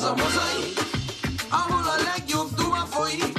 Ez a mozaik, ahol a legjobb duma folyik.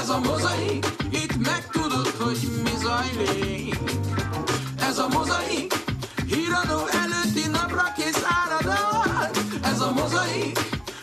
Ez a mozaik, itt megtudod, hogy mi zajlik. Ez a mozaik, híradó előtti napra kész áradat. Ez a mozaik,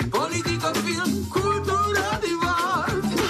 politika, film, kultúra, divat.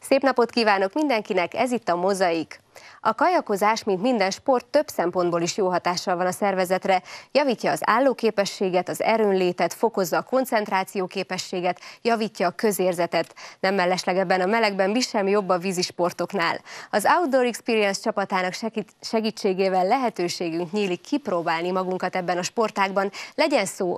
Szép napot kívánok mindenkinek, ez itt a Mozaik. A kajakozás, mint minden sport, több szempontból is jó hatással van a szervezetre. Javítja az állóképességet, az erőnlétet, fokozza a koncentrációképességet, javítja a közérzetet. Nem mellesleg ebben a melegben mi sem jobb a vízisportoknál. Az Outdoor Experience csapatának segítségével lehetőségünk nyílik kipróbálni magunkat ebben a sportágban, legyen szó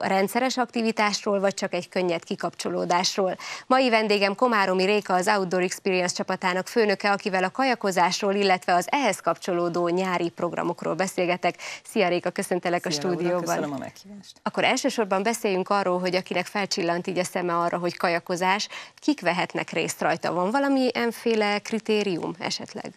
rendszeres aktivitásról, vagy csak egy könnyed kikapcsolódásról. Mai vendégem Komáromi Réka, az Outdoor Experience csapatának főnöke, akivel a kajakozásról, illetve az ehhez kapcsolódó nyári programokról beszélgetek. Szia Réka, köszöntelek Szia, a stúdióban. Köszönöm a meghívást. Akkor elsősorban beszéljünk arról, hogy akinek felcsillant így a szeme arra, hogy kajakozás, kik vehetnek részt rajta? Van valami enféle kritérium esetleg?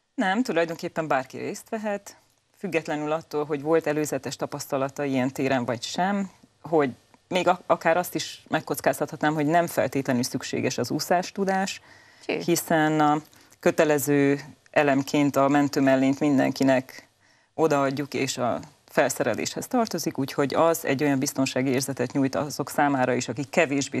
Nem, tulajdonképpen bárki részt vehet, függetlenül attól, hogy volt előzetes tapasztalata ilyen téren vagy sem, hogy még akár azt is megkockáztathatnám, hogy nem feltétlenül szükséges az úszástudás, hiszen a kötelező elemként a mentőmellényt mindenkinek odaadjuk, és a felszereléshez tartozik, úgyhogy az egy olyan biztonsági érzetet nyújt azok számára is, akik kevésbé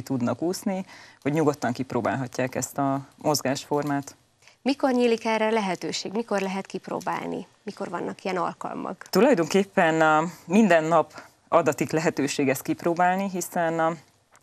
tudnak úszni, hogy nyugodtan kipróbálhatják ezt a mozgásformát. Mikor nyílik erre lehetőség? Mikor lehet kipróbálni? Mikor vannak ilyen alkalmak? Tulajdonképpen minden nap adatik lehetőség ezt kipróbálni, hiszen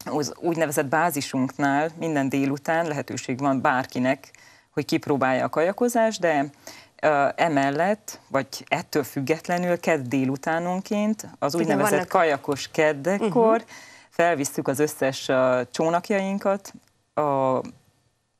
az úgynevezett bázisunknál minden délután lehetőség van bárkinek hogy kipróbálja a kajakozást, de emellett, vagy ettől függetlenül kedd délutánonként, az Igen, úgynevezett vannak... kajakos keddekkor uh-huh. felvisszük az összes csónakjainkat a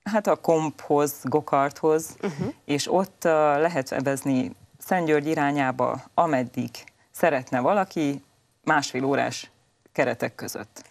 hát a komphoz, gokarthoz, uh-huh. és ott lehet evezni Szentgyörgy irányába, ameddig szeretne valaki, másfél órás keretek között.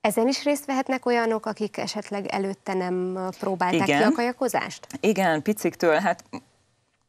Ezen is részt vehetnek olyanok, akik esetleg előtte nem próbálták Igen. ki a kajakozást? Igen, piciktől, hát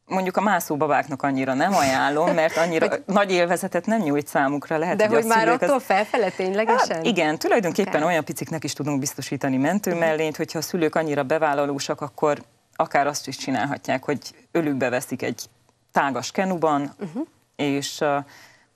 mondjuk a mászóbabáknak annyira nem ajánlom, mert annyira hogy... nagy élvezetet nem nyújt számukra. Lehet, De hogy, hogy már attól az... felfele ténylegesen? Hát, igen, tulajdonképpen okay. olyan piciknek is tudunk biztosítani mentőmellényt, hogyha a szülők annyira bevállalósak, akkor akár azt is csinálhatják, hogy ölükbe veszik egy tágas kenuban, uh-huh. és uh,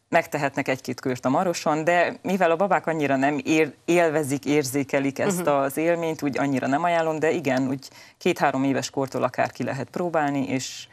megtehetnek egy-két kört a maroson, de mivel a babák annyira nem ér, élvezik, érzékelik ezt uh-huh. az élményt, úgy annyira nem ajánlom, de igen, úgy két-három éves kortól akár ki lehet próbálni, és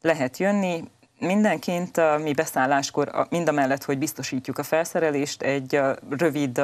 lehet jönni. Mindenként mi beszálláskor, mind a mellett, hogy biztosítjuk a felszerelést, egy rövid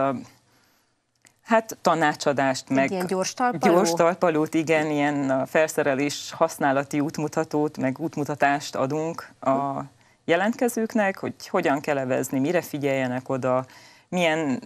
Hát tanácsadást, meg ilyen gyors, talpaló? gyors talpalót, igen, ilyen felszerelés használati útmutatót, meg útmutatást adunk a jelentkezőknek, hogy hogyan kell evezni, mire figyeljenek oda, milyen,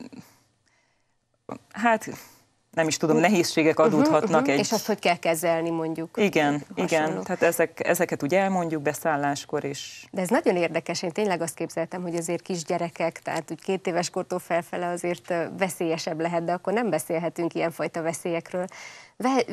hát nem is tudom, nehézségek mhm, adódhatnak. Uh-huh, uh-huh. Egy... És azt, hogy kell kezelni mondjuk. Igen, igen, tehát ezek, ezeket úgy elmondjuk beszálláskor is. De ez nagyon érdekes, én tényleg azt képzeltem, hogy azért kisgyerekek, tehát úgy két éves kortól felfele azért veszélyesebb lehet, de akkor nem beszélhetünk ilyenfajta veszélyekről.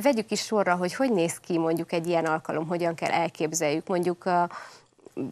Vegyük is sorra, hogy hogy néz ki mondjuk egy ilyen alkalom, hogyan kell elképzeljük. Mondjuk a,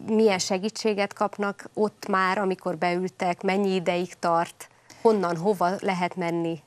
milyen segítséget kapnak ott már, amikor beültek, mennyi ideig tart, honnan, hova lehet menni?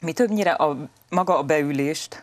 Mi többnyire a, maga a beülést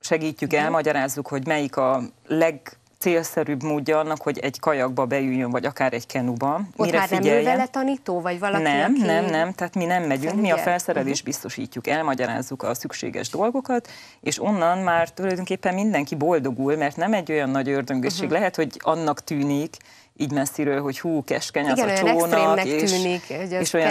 segítjük, el, elmagyarázzuk, hogy melyik a leg célszerűbb módja annak, hogy egy kajakba beüljön, vagy akár egy kenuba. Ott Mire már figyeljen. nem vele tanító, vagy valaki, Nem, aki... nem, nem, tehát mi nem megyünk, Felügyel. mi a felszerelést uh-huh. biztosítjuk, elmagyarázzuk a szükséges dolgokat, és onnan már tulajdonképpen mindenki boldogul, mert nem egy olyan nagy ördöngösség. Uh-huh. Lehet, hogy annak tűnik, így messziről, hogy hú, keskeny Igen, az a csónak, és, tűnik, hogy és olyan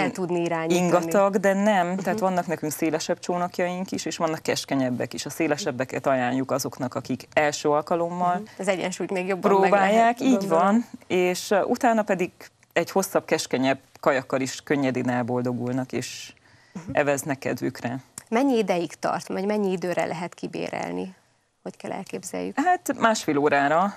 kell tudni irányítani. ingatag, de nem, uh-huh. tehát vannak nekünk szélesebb csónakjaink is, és vannak keskenyebbek is. A szélesebbeket ajánljuk azoknak, akik első alkalommal uh-huh. Az egyensúlyt még jobban próbálják, lehet, így van, és utána pedig egy hosszabb, keskenyebb kajakkal is könnyedén elboldogulnak, és uh-huh. eveznek kedvükre. Mennyi ideig tart, vagy mennyi időre lehet kibérelni? Hogy kell elképzeljük? Hát másfél órára,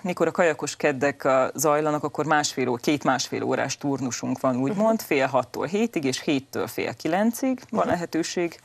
mikor a kajakos keddek zajlanak, akkor másfél ó, két másfél órás turnusunk van, úgymond, uh-huh. fél hattól hétig, és héttől fél kilencig van uh-huh. lehetőség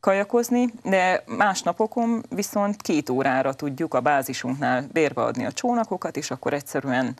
kajakozni, de más napokon viszont két órára tudjuk a bázisunknál bérbeadni a csónakokat, és akkor egyszerűen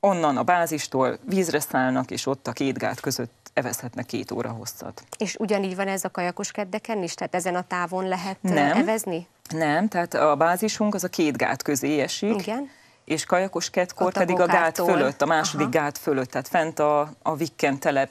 onnan a bázistól vízre szállnak, és ott a két gát között evezhetnek két óra hosszat. És ugyanígy van ez a kajakos keddeken is? Tehát ezen a távon lehet Nem. evezni? Nem, tehát a bázisunk az a két gát közé esik, Igen. és kajakos kettkor pedig a gát fölött, a második Aha. gát fölött, tehát fent a, a Vikken telep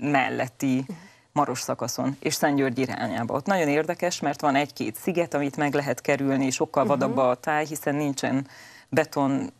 melletti maros szakaszon, és Szentgyörgy irányába. Ott nagyon érdekes, mert van egy-két sziget, amit meg lehet kerülni, és sokkal vadabb a táj, hiszen nincsen beton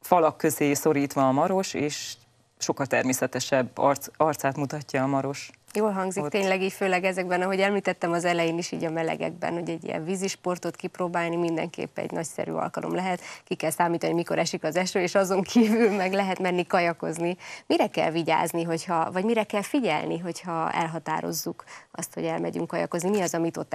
falak közé szorítva a maros, és sokkal természetesebb arc, arcát mutatja a maros. Jól hangzik Ott. tényleg így, főleg ezekben, ahogy említettem az elején is, így a melegekben, hogy egy ilyen vízisportot kipróbálni mindenképp egy nagyszerű alkalom lehet. Ki kell számítani, mikor esik az eső, és azon kívül meg lehet menni kajakozni. Mire kell vigyázni, hogyha, vagy mire kell figyelni, hogyha elhatározzuk azt, hogy elmegyünk kajakozni? Mi az, amit ott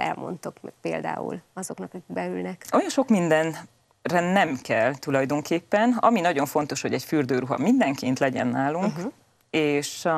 elmondtok például azoknak, akik beülnek? Olyan sok mindenre nem kell tulajdonképpen. Ami nagyon fontos, hogy egy fürdőruha mindenként legyen nálunk, uh-huh. és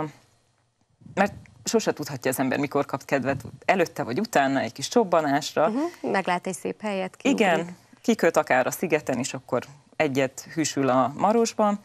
mert sose tudhatja az ember, mikor kap kedvet, előtte vagy utána egy kis csobbanásra. Uh-huh. Meglát egy szép helyet, kiugrik. Igen, kiköt akár a szigeten is, akkor egyet hűsül a marosban.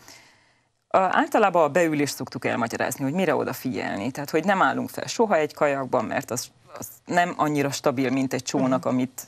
A, általában a beülést szoktuk elmagyarázni, hogy mire odafigyelni. Tehát, hogy nem állunk fel soha egy kajakban, mert az, az nem annyira stabil, mint egy csónak, amit,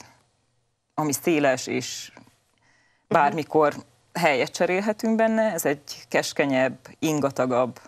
ami széles, és bármikor helyet cserélhetünk benne. Ez egy keskenyebb, ingatagabb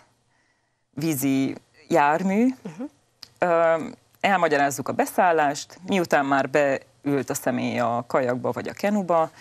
vízi jármű. Uh-huh. Elmagyarázzuk a beszállást, miután már beült a személy a kajakba vagy a kenuba,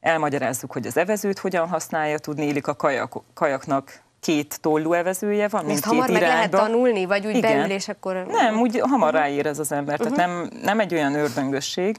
elmagyarázzuk, hogy az evezőt hogyan használja, tudni illik a kajak, kajaknak két tollú evezője van, Ezt hamar meg lehet irányba. tanulni, vagy úgy Igen. beül, és akkor... Nem, úgy hamar ráér ez az ember, tehát nem, nem egy olyan ördöngösség.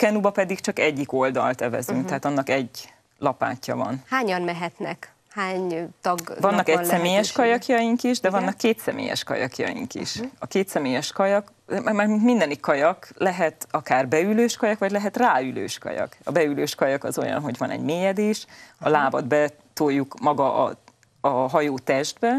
Kenuba pedig csak egyik oldalt evezünk, tehát annak egy lapátja van. Hányan mehetnek? Hány tag? Vannak egy személyes kajakjaink is, de Igen. vannak két személyes kajakjaink is. A két személyes kajak, mint mindenik kajak, lehet akár beülős kajak, vagy lehet ráülős kajak. A beülős kajak az olyan, hogy van egy mélyedés, a lábat betoljuk maga a, a hajó testbe,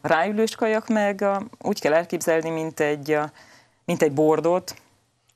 a ráülős kajak meg a, úgy kell elképzelni, mint egy, a, mint egy bordot,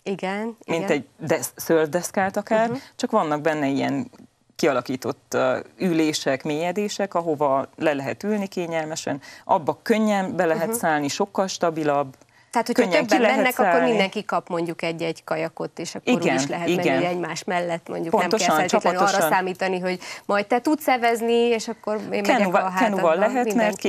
Igen, mint igen. egy desz, szöldeszkát akár, uh-huh. csak vannak benne ilyen kialakított uh, ülések, mélyedések, ahova le lehet ülni kényelmesen, abba könnyen be lehet uh-huh. szállni, sokkal stabilabb. Tehát, hogyha könnyen többen mennek, akkor szállni. mindenki kap mondjuk egy-egy kajakot, és akkor Igen, úgy is lehet igen. menni egymás mellett, mondjuk Pontosan, nem kell feltétlenül arra számítani, hogy majd te tudsz evezni, és akkor én megyek a Kenuval, lehet, mert mindenki.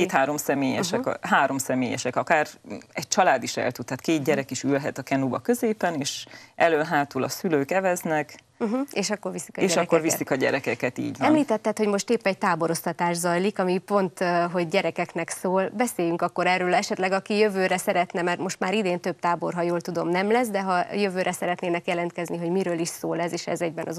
két-három személyesek, uh-huh. három személyesek, akár egy család is el tud, tehát két gyerek is ülhet a kenuba középen, és elől-hátul a szülők eveznek, Uh-huh. És akkor viszik a és gyerekeket. akkor viszik a gyerekeket, így van. Említetted, hogy most épp egy táboroztatás zajlik, ami pont, hogy gyerekeknek szól. Beszéljünk akkor erről esetleg, aki jövőre szeretne, mert most már idén több tábor, ha jól tudom, nem lesz, de ha jövőre szeretnének jelentkezni, hogy miről is szól ez, és ez egyben az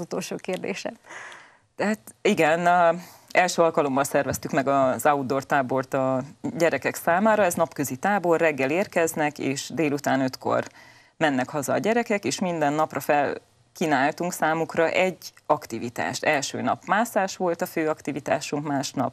utolsó kérdésem. Hát igen, a első alkalommal szerveztük meg az outdoor tábort a gyerekek számára. Ez napközi tábor, reggel érkeznek, és délután ötkor mennek haza a gyerekek, és minden napra fel kínáltunk számukra egy aktivitást. Első nap mászás volt a fő aktivitásunk, másnap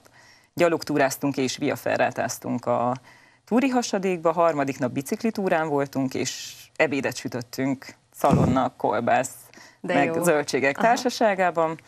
gyalogtúráztunk és viaferrátáztunk a túri hasadékba, harmadik nap biciklitúrán voltunk, és ebédet sütöttünk szalonna, kolbász, De meg jó. zöldségek Aha. társaságában.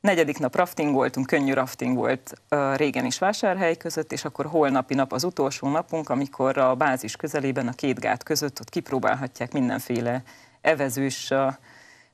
Negyedik nap rafting voltunk, könnyű rafting volt uh, régen is vásárhely között, és akkor holnapi nap az utolsó napunk, amikor a bázis közelében a két gát között ott kipróbálhatják mindenféle evezős uh,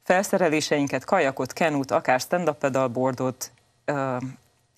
felszereléseinket, kajakot, kenút, akár stand-up pedalboardot,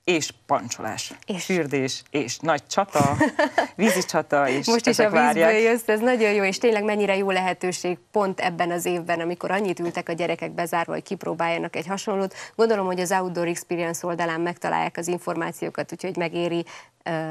és pancsolás, És? és fürdés, és nagy csata, vízi csata, és Most is a vízből jössz, ez nagyon jó, és tényleg mennyire jó lehetőség pont ebben az évben, amikor annyit ültek a gyerekek bezárva, hogy kipróbáljanak egy hasonlót. Gondolom, hogy az Outdoor Experience oldalán megtalálják az információkat, úgyhogy megéri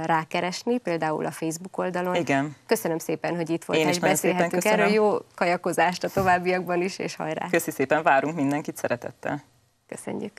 rákeresni, például a Facebook oldalon. Igen. Köszönöm szépen, hogy itt voltál, és köszönöm. erről. Jó kajakozást a továbbiakban is, és hajrá! Köszi szépen, várunk mindenkit szeretettel. Köszönjük!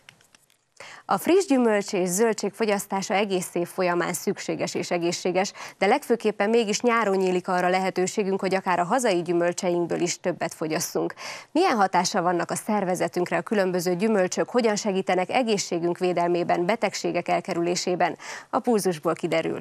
A friss gyümölcs és zöldség fogyasztása egész év folyamán szükséges és egészséges, de legfőképpen mégis nyáron nyílik arra lehetőségünk, hogy akár a hazai gyümölcseinkből is többet fogyasszunk. Milyen hatással vannak a szervezetünkre a különböző gyümölcsök, hogyan segítenek egészségünk védelmében, betegségek elkerülésében? A pulzusból kiderül.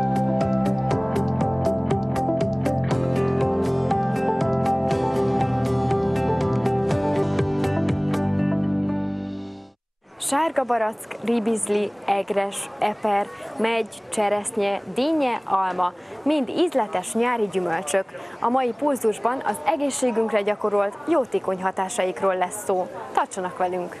Sárga barack, ribizli, egres, eper, megy, cseresznye, dinnye, alma, mind ízletes nyári gyümölcsök. A mai pulzusban az egészségünkre gyakorolt jótékony hatásaikról lesz szó. Tartsanak velünk!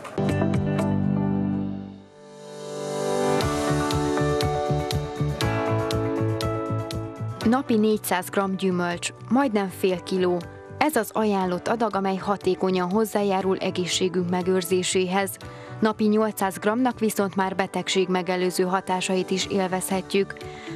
Napi 400 g gyümölcs, majdnem fél kiló. Ez az ajánlott adag, amely hatékonyan hozzájárul egészségünk megőrzéséhez. Napi 800 g-nak viszont már betegség megelőző hatásait is élvezhetjük.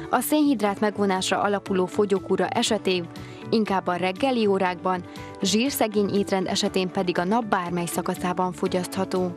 A szénhidrát megvonásra alapuló fogyókúra esetén inkább a reggeli órákban, zsírszegény étrend esetén pedig a nap bármely szakaszában fogyasztható.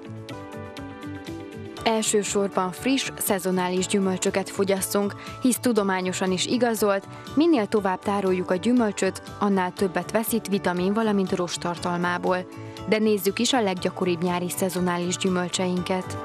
Elsősorban friss, szezonális gyümölcsöket fogyasszunk, hisz tudományosan is igazolt, minél tovább tároljuk a gyümölcsöt, annál többet veszít vitamin, valamint rostartalmából. De nézzük is a leggyakoribb nyári szezonális gyümölcseinket.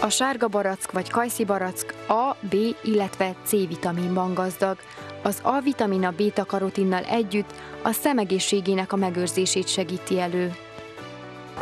A sárga barack vagy kajszi barack A, B, illetve C vitaminban gazdag. Az A vitamin a beta-karotinnal együtt a szemegészségének a megőrzését segíti elő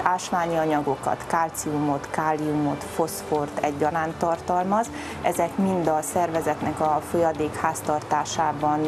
ásványi anyagokat, kálciumot, káliumot, foszfort egyaránt tartalmaz. Ezek mind a szervezetnek a folyadék háztartásában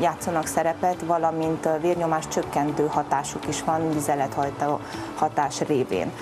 játszanak szerepet, valamint vérnyomás csökkentő hatásuk is van vizelethajtó hatás révén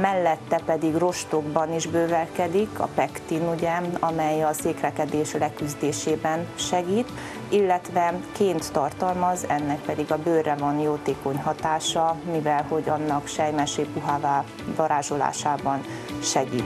mellette pedig rostokban is bővelkedik a pektin, ugye, amely a székrekedés leküzdésében segít, illetve ként tartalmaz, ennek pedig a bőrre van jótékony hatása, mivel hogy annak sejmesé puhává varázsolásában segít.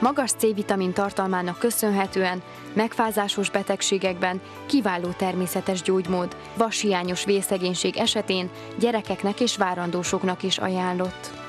Magas C-vitamin tartalmának köszönhetően megfázásos betegségekben kiváló természetes gyógymód, vashiányos vészegénység esetén gyerekeknek és várandósoknak is ajánlott.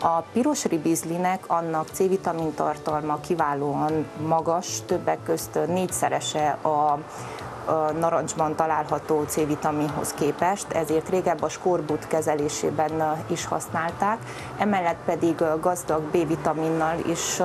A piros ribizlinek annak C-vitamin tartalma kiválóan magas, többek közt négyszerese a narancsban található C-vitaminhoz képest, ezért régebb a skorbut kezelésében is használták, emellett pedig gazdag B-vitaminnal is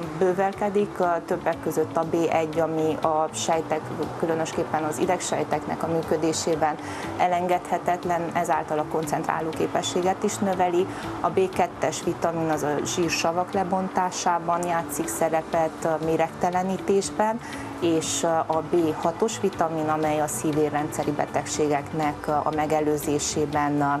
bővelkedik, többek között a B1, ami a sejtek, különösképpen az idegsejteknek a működésében elengedhetetlen, ezáltal a koncentráló képességet is növeli. A B2-es vitamin az a zsírsavak lebontásában játszik szerepet, méregtelenítésben, és a B6-os vitamin, amely a szívérrendszeri betegségeknek a megelőzésében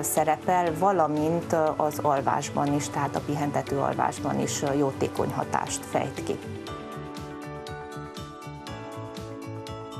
szerepel, valamint az alvásban is, tehát a pihentető alvásban is jótékony hatást fejt ki.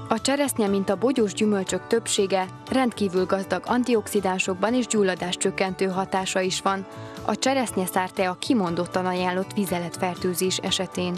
A cseresznye, mint a bogyós gyümölcsök többsége rendkívül gazdag antioxidánsokban és gyulladás csökkentő hatása is van. A cseresznye szárte a kimondottan ajánlott vizeletfertőzés esetén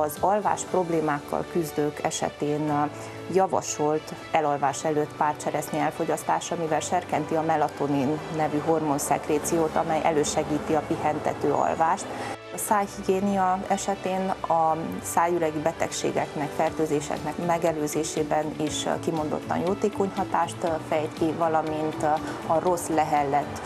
az alvás problémákkal küzdők esetén javasolt elalvás előtt pár cseresznye elfogyasztása, mivel serkenti a melatonin nevű hormonszekréciót, amely elősegíti a pihentető alvást. A szájhigiénia esetén a szájüregi betegségeknek, fertőzéseknek megelőzésében is kimondottan jótékony hatást fejt ki, valamint a rossz lehellet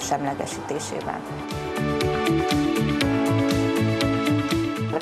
semlegesítésében.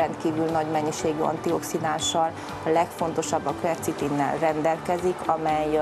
Rendkívül nagy mennyiségű antioxidánssal, a legfontosabb a quercitinnel rendelkezik, amely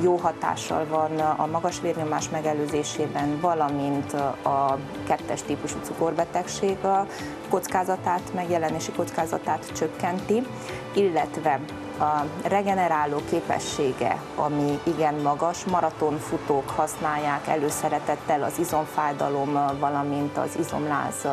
jó hatással van a magas vérnyomás megelőzésében, valamint a kettes típusú cukorbetegség kockázatát, megjelenési kockázatát csökkenti, illetve a regeneráló képessége, ami igen magas, maratonfutók használják előszeretettel az izomfájdalom, valamint az izomláz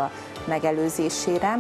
megelőzésére.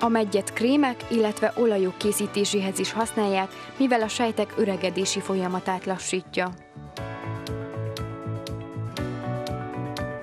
A megyet krémek, illetve olajok készítéséhez is használják, mivel a sejtek öregedési folyamatát lassítja.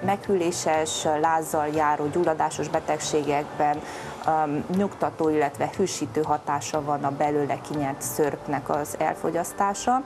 meghűléses, lázzal járó gyulladásos betegségekben um, nyugtató, illetve hűsítő hatása van a belőle kinyert szörpnek az elfogyasztása,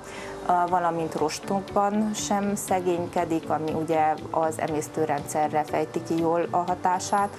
valamint rostokban sem szegénykedik, ami ugye az emésztőrendszerre fejti ki jól a hatását,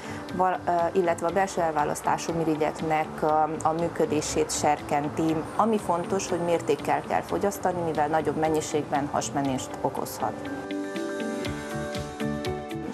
illetve a belső elválasztású mirigyeknek a működését serkenti, ami fontos, hogy mértékkel kell fogyasztani, mivel nagyobb mennyiségben hasmenést okozhat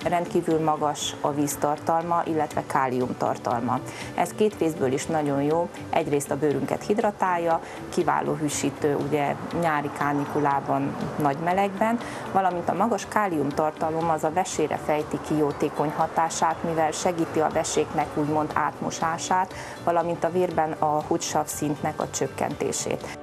rendkívül magas a víztartalma, illetve kálium tartalma. Ez két részből is nagyon jó. Egyrészt a bőrünket hidratálja, kiváló hűsítő ugye nyári kánikulában, nagy melegben, valamint a magas kálium tartalom az a vesére fejti ki jótékony hatását, mivel segíti a veséknek úgymond átmosását, valamint a vérben a húgysav szintnek a csökkentését.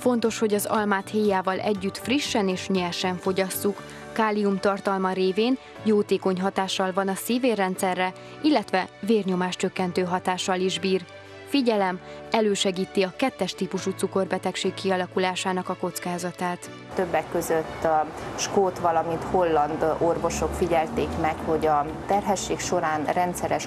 Fontos, hogy az almát héjával együtt frissen és nyersen fogyasszuk. Kálium tartalma révén jótékony hatással van a szívérrendszerre, illetve vérnyomás csökkentő hatással is bír. Figyelem, elősegíti a kettes típusú cukorbetegség kialakulásának a kockázatát. Többek között a skót, valamint holland orvosok figyelték meg, hogy a terhesség során rendszeres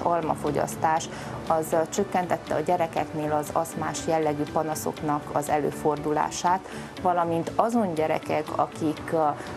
almafogyasztás az csökkentette a gyerekeknél az aszmás jellegű panaszoknak az előfordulását, valamint azon gyerekek, akik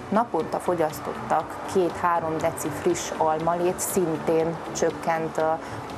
naponta fogyasztottak két-három deci friss almalét, szintén csökkent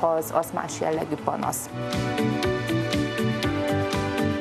az aszmás jellegű panasz.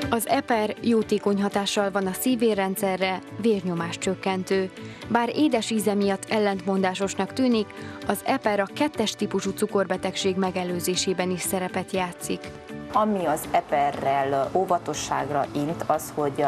Az eper jótékony hatással van a szívérrendszerre, vérnyomás csökkentő. Bár édes íze miatt ellentmondásosnak tűnik, az eper a kettes típusú cukorbetegség megelőzésében is szerepet játszik. Ami az eperrel óvatosságra int, az, hogy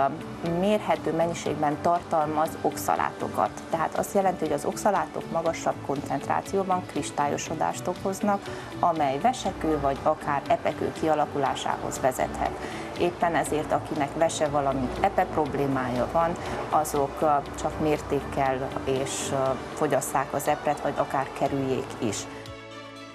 mérhető mennyiségben tartalmaz oxalátokat. Tehát azt jelenti, hogy az oxalátok magasabb koncentrációban kristályosodást okoznak, amely vesekő vagy akár epekő kialakulásához vezethet. Éppen ezért, akinek vese valami epe problémája van, azok csak mértékkel és fogyasszák az epret, vagy akár kerüljék is.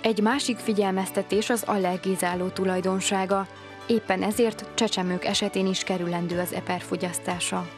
Egy másik figyelmeztetés az allergizáló tulajdonsága. Éppen ezért csecsemők esetén is kerülendő az eper fogyasztása.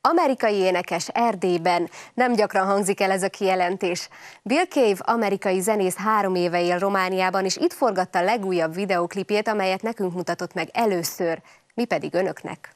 Amerikai énekes Erdélyben. Nem gyakran hangzik el ez a kijelentés. Bill Cave, amerikai zenész három éve él Romániában, és itt forgatta legújabb videoklipjét, amelyet nekünk mutatott meg először, mi pedig önöknek.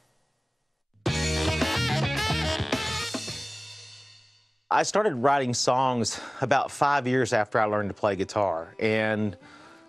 I started writing songs about five years after I learned to play guitar, and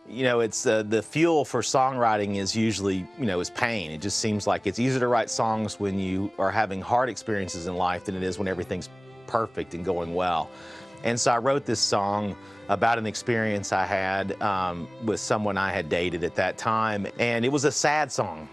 you know, it's uh, the fuel for songwriting is usually, you know, is pain. It just seems like it's easier to write songs when you are having hard experiences in life than it is when everything's perfect and going well. And so I wrote this song about an experience I had um, with someone I had dated at that time. And it was a sad song.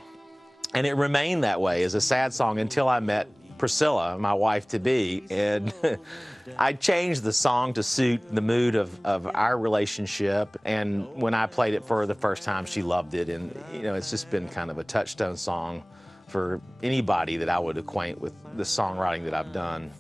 And it remained that way as a sad song until I met Priscilla, my wife to be. And I changed the song to suit the mood of, of our relationship. And when I played it for her the first time, she loved it. And, you know, it's just been kind of a touchstone song for anybody that I would acquaint with the songwriting that I've done.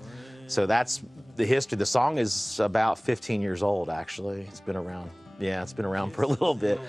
So that's the history. The song is about 15 years old, actually. It's been around. Yeah, it's been around for a little bit.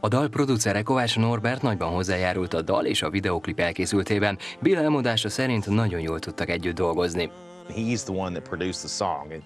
A dal producere Kovács Norbert nagyban hozzájárult a dal és a videoklip elkészültében. Bill elmondása szerint nagyon jól tudtak együtt dolgozni. He's the one that produced the song. And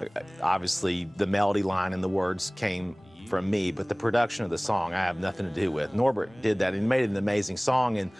uh, obviously, the melody line and the words came from me, but the production of the song I have nothing to do with. Norbert did that and made an amazing song, and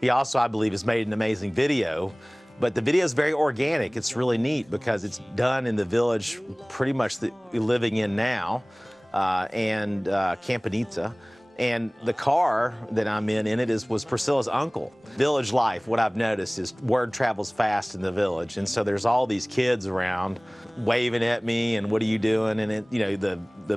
he also, I believe, has made an amazing video. But the video is very organic. It's really neat because it's done in the village pretty much that we're living in now, uh, and uh, Campanita. And the car that I'm in in it is was Priscilla's uncle. Village life, what I've noticed is word travels fast in the village. And so there's all these kids around waving at me and what are you doing? And it, you know, the the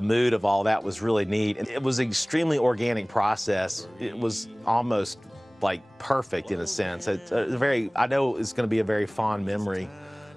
mood of all that was really neat. And it was an extremely organic process. It was almost like perfect in a sense. It's a very I know it's going to be a very fond memory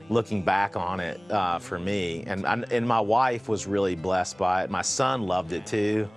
looking back on it uh, for me. And and my wife was really blessed by it. My son loved it too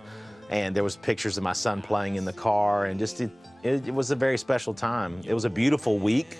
and there was pictures of my son playing in the car and just it, it, it was a very special time it was a beautiful week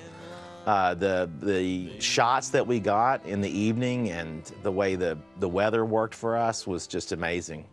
uh, the the shots that we got in the evening and the way the the weather worked for us was just amazing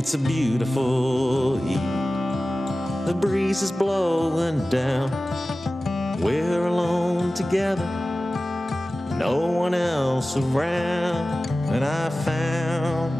It's a beautiful evening. The breeze is blowing down. We're alone together, no one else around, and I found.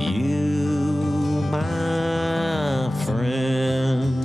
You, my friend.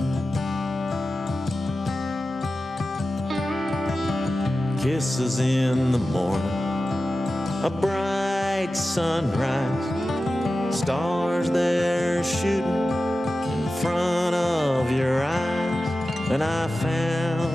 Kisses in the morning, a bright sunrise, stars there shooting in front of your eyes, and I found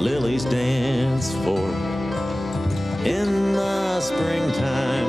Lilies dance for in the springtime.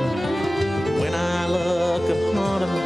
When I look upon them,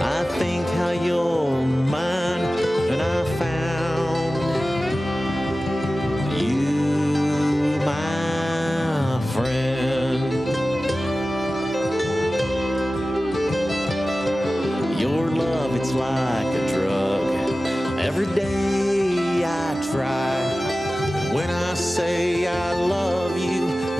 I think how you're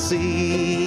see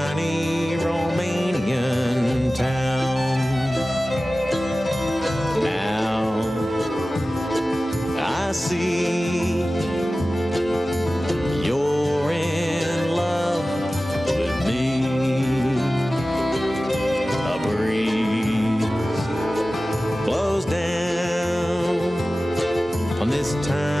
this time.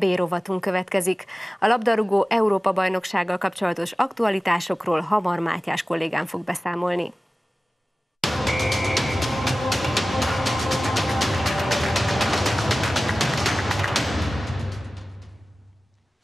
EB következik. A labdarúgó Európa-bajnoksággal kapcsolatos aktualitásokról Hamar Mátyás kollégám fog beszámolni.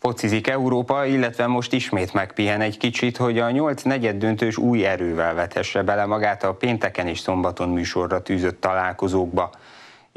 Focizik Európa, illetve most ismét megpihen egy kicsit, hogy a nyolc negyed döntős új erővel vethesse bele magát a pénteken és szombaton műsorra tűzött találkozókba.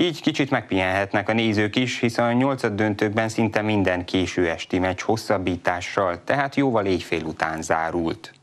Így kicsit megpihenhetnek a nézők is, hiszen a nyolcad döntőkben szinte minden késő esti meccs hosszabbítással, tehát jóval éjfél után zárult.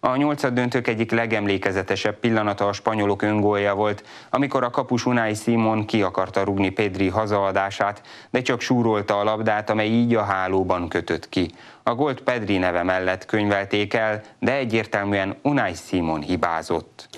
A nyolcad döntők egyik legemlékezetesebb pillanata a spanyolok öngólja volt, amikor a kapus Unai Simon ki akarta rugni Pedri hazaadását, de csak súrolta a labdát, amely így a hálóban kötött ki. A gólt Pedri neve mellett könyvelték el, de egyértelműen Unai Simon hibázott.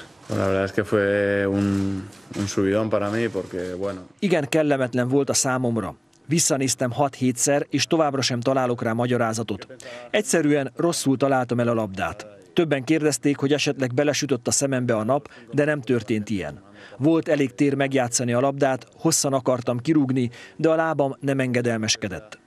Igen kellemetlen volt a számomra. Visszanéztem 6-7-szer, és továbbra sem találok rá magyarázatot. Egyszerűen rosszul találtam el a labdát. Többen kérdezték, hogy esetleg belesütött a szemembe a nap, de nem történt ilyen. Volt elég tér megjátszani a labdát, hosszan akartam kirúgni, de a lábam nem engedelmeskedett.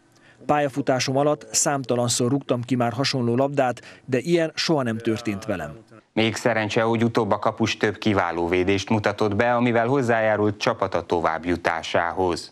Pályafutásom alatt számtalanszor rúgtam ki már hasonló labdát, de ilyen soha nem történt velem. Még szerencse, hogy utóbb a kapus több kiváló védést mutatott be, amivel hozzájárult csapata továbbjutásához.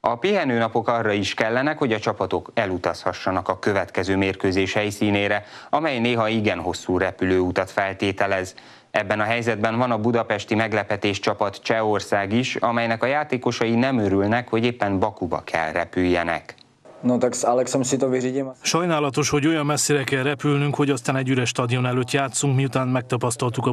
A pihenőnapok arra is kellenek, hogy a csapatok elutazhassanak a következő mérkőzés helyszínére, amely néha igen hosszú repülőutat feltételez. Ebben a helyzetben van a budapesti meglepetés csapat Csehország is, amelynek a játékosai nem örülnek, hogy éppen Bakuba kell repüljenek. No tak s Alexem si to vyřídím. Sajnálatos, hogy olyan messzire kell repülnünk, hogy aztán egy üres stadion előtt játszunk, miután megtapasztaltuk a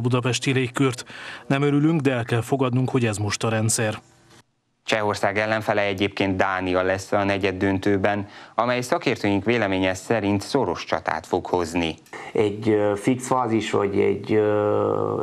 budapesti légkört. Nem örülünk, de el kell fogadnunk, hogy ez most a rendszer. Csehország ellenfele egyébként Dánia lesz a negyed döntőben, amely szakértőink véleménye szerint szoros csatát fog hozni. Egy fix fázis, vagy egy,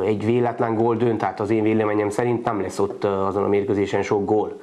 egy véletlen gól dönt, tehát az én véleményem szerint nem lesz ott azon a mérkőzésen sok gól.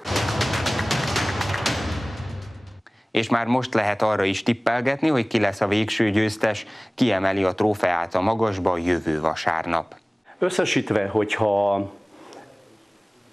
És már most lehet arra is tippelgetni, hogy ki lesz a végső győztes, kiemeli a trófeát a magasba jövő vasárnap. Összesítve, hogyha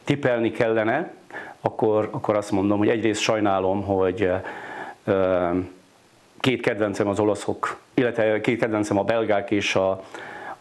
tippelni kellene, akkor, akkor azt mondom, hogy egyrészt sajnálom, hogy két kedvencem az olaszok, illetve két kedvencem a belgák és a,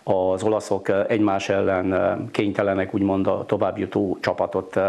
az olaszok egymás ellen kénytelenek úgymond a továbbjutó csapatot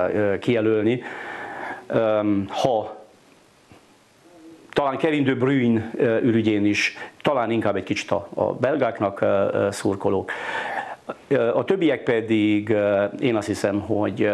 kijelölni. Ha talán Kevin De Bruyne ürügyén is, talán inkább egy kicsit a, a belgáknak szurkolók. A többiek pedig én azt hiszem, hogy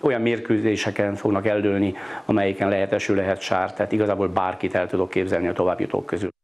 olyan mérkőzéseken fognak eldőlni, amelyeken lehet eső, lehet sár, tehát igazából bárkit el tudok képzelni a továbbjutók közül.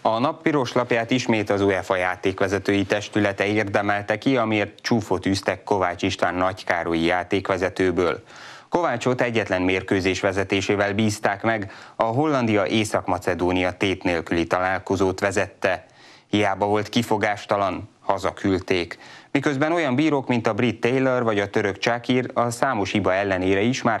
A nap piros lapját ismét az UEFA játékvezetői testülete érdemelte ki, amiért csúfot űztek Kovács István nagykárolyi játékvezetőből. Kovácsot egyetlen mérkőzés vezetésével bízták meg, a Hollandia Észak-Macedónia tét nélküli találkozót vezette. Hiába volt kifogástalan, hazaküldték. Miközben olyan bírók, mint a brit Taylor vagy a török Csákír a számos hiba ellenére is már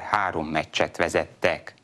három meccset vezettek.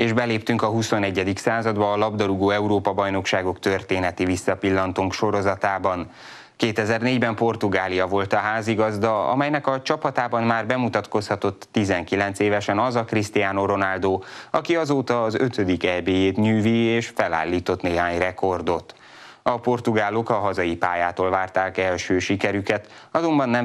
És beléptünk a 21. századba a labdarúgó Európa-bajnokságok történeti visszapillantónk sorozatában. 2004-ben Portugália volt a házigazda, amelynek a csapatában már bemutatkozhatott 19 évesen az a Cristiano Ronaldo, aki azóta az ötödik EB-jét nyűvi és felállított néhány rekordot. A portugálok a hazai pályától várták első sikerüket, azonban nem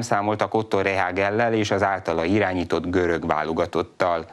számoltak Otto Rehagellel és az általa irányított görög válogatottal.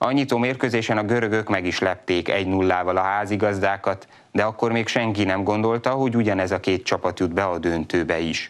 A nyitó mérkőzésen a görögök meg is lepték egy nullával a házigazdákat, de akkor még senki nem gondolta, hogy ugyanez a két csapat jut be a döntőbe is.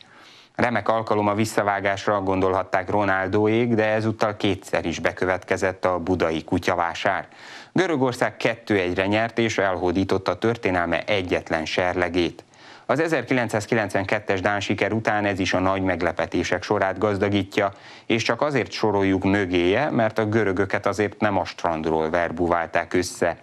Remek alkalom a visszavágásra gondolhatták Ronaldóék, de ezúttal kétszer is bekövetkezett a budai kutyavásár. Görögország 2-1-re nyert és elhódította történelme egyetlen serlegét. Az 1992-es Dán siker után ez is a nagy meglepetések sorát gazdagítja, és csak azért soroljuk mögéje, mert a görögöket azért nem a strandról verbuválták össze.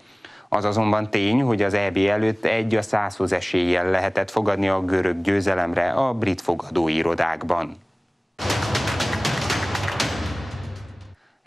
Az azonban tény, hogy az EB előtt egy a százhoz eséllyel lehetett fogadni a görög győzelemre a brit fogadóirodákban.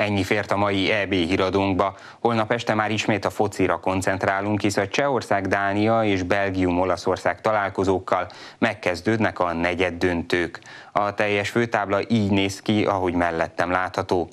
Ennyi fért a mai EB híradónkba. Holnap este már ismét a focira koncentrálunk, hisz a Csehország, Dánia és Belgium, Olaszország találkozókkal megkezdődnek a negyed döntők. A teljes főtábla így néz ki, ahogy mellettem látható.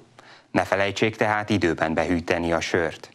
Ne felejtsék tehát időben behűteni a sört.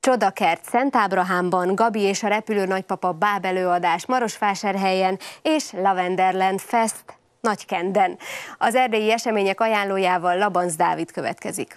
Csodakert Szent Ábrahámban, Gabi és a repülő nagypapa bábelőadás Marosvásárhelyen és Lavenderland Fest Nagykenden. Az erdélyi események ajánlójával Labanz Dávid következik.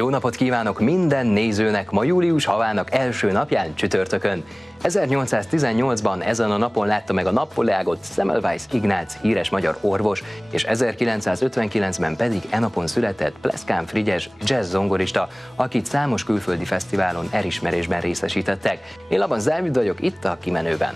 Jó napot kívánok minden nézőnek ma július havának első napján csütörtökön. 1818-ban ezen a napon látta meg a napvilágot Semmelweis Ignác híres magyar orvos, és 1959-ben pedig e napon született Pleszkán Frigyes jazz zongorista, akit számos külföldi fesztiválon elismerésben részesítettek. Én Laban Závid vagyok itt a kimenőben.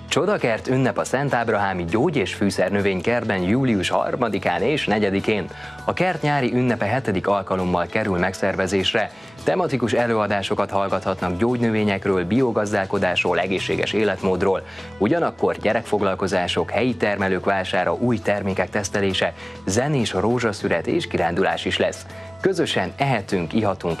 Csodakert ünnep a Szent Ábrahámi gyógy- és fűszernövénykertben július 3-án és 4-én. A kert nyári ünnepe hetedik alkalommal kerül megszervezésre. Tematikus előadásokat hallgathatnak gyógynövényekről, biogazdálkodásról, egészséges életmódról. Ugyanakkor gyerekfoglalkozások, helyi termelők vására, új termékek tesztelése, zenés rózsaszüret és kirándulás is lesz. Közösen ehetünk, ihatunk,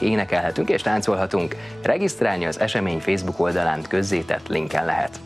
énekelhetünk és táncolhatunk. Regisztrálni az esemény Facebook oldalán közzétett linken lehet.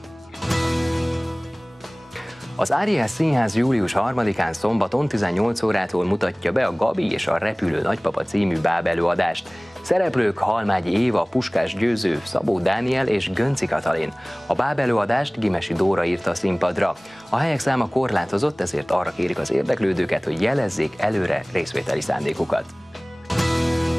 Az Áriás Színház július 3-án szombaton 18 órától mutatja be a Gabi és a Repülő Nagypapa című bábelőadást. Szereplők Halmágyi Éva, Puskás Győző, Szabó Dániel és Gönci Katalin. A bábelőadást Gimesi Dóra írta a színpadra. A helyek száma korlátozott, ezért arra kérik az érdeklődőket, hogy jelezzék előre részvételi szándékukat.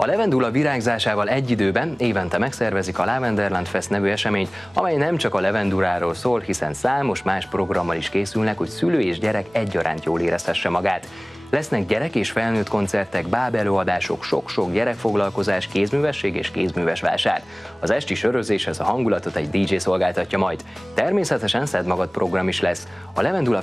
A levendula virágzásával egy időben évente megszervezik a Lavenderland Fest nevű eseményt, amely nem csak a levenduráról szól, hiszen számos más programmal is készülnek, hogy szülő és gyerek egyaránt jól érezhesse magát. Lesznek gyerek és felnőtt koncertek, bábelőadások, sok-sok gyerekfoglalkozás, kézművesség és kézműves vásár. Az esti sörözéshez a hangulatot egy DJ szolgáltatja majd. Természetesen Szed Magad program is lesz. A Levendula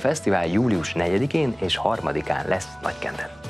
Fesztivál július 4-én és 3-án lesz Nagykenden.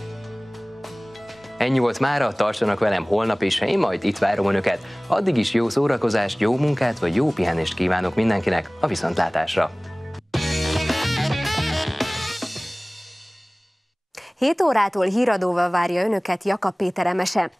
Ennyi volt mára, tartsanak velem holnap is, én majd itt várom önöket. Addig is jó szórakozást, jó munkát vagy jó pihenést kívánok mindenkinek a viszontlátásra. 7 órától híradóval várja önöket Jakab Péter Emese.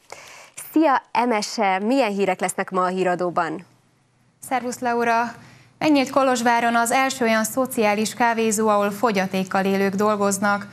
Szia Emese, milyen hírek lesznek ma a híradóban? Szervusz Laura! Megnyílt Kolozsváron az első olyan szociális kávézó, ahol fogyatékkal élők dolgoznak.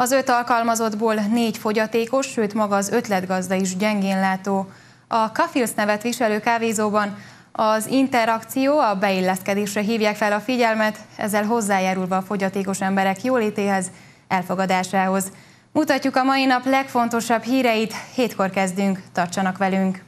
Az öt alkalmazottból négy fogyatékos, sőt maga az ötletgazda is gyengén látó. A Kafils nevet viselő kávézóban az interakció, a beilleszkedésre hívják fel a figyelmet, ezzel hozzájárulva a fogyatékos emberek jólétéhez, elfogadásához. Mutatjuk a mai nap legfontosabb híreit, hétkor kezdünk, tartsanak velünk!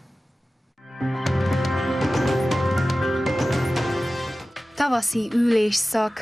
Tavaszi ülésszak.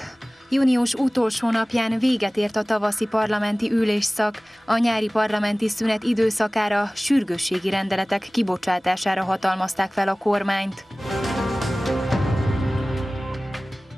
Június utolsó napján véget ért a tavaszi parlamenti ülésszak, a nyári parlamenti szünet időszakára sürgősségi rendeletek kibocsátására hatalmazták fel a kormányt.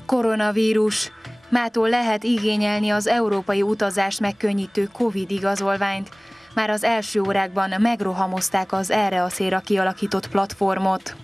Koronavírus. Mától lehet igényelni az európai utazást megkönnyítő Covid igazolványt. Már az első órákban megrohamozták az erre a széra kialakított platformot.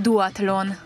Duatlon.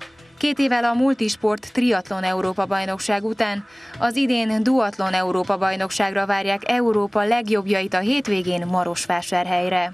Két évvel a Multisport Triatlon Európa bajnokság után az idén Duatlon Európa bajnokságra várják Európa legjobbjait a hétvégén Marosvásárhelyre.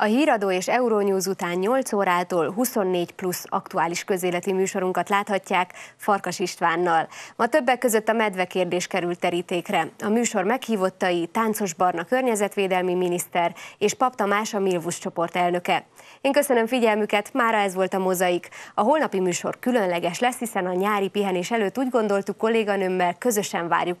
A híradó és Euronews után 8 órától 24 plusz aktuális közéleti műsorunkat láthatják Farkas Istvánnal. Ma többek között a medve kérdés került terítékre. A műsor meghívottai Táncos Barna környezetvédelmi miniszter és Pap Tamás a Milvus csoport elnöke. Én köszönöm figyelmüket, mára ez volt a mozaik. A holnapi műsor különleges lesz, hiszen a nyári pihenés előtt úgy gondoltuk kolléganőmmel, közösen várjuk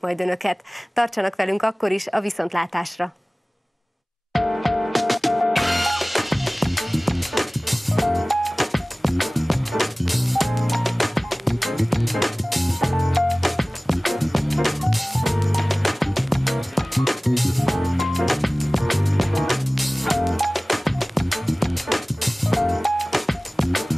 majd önöket. Tartsanak velünk akkor is a viszontlátásra!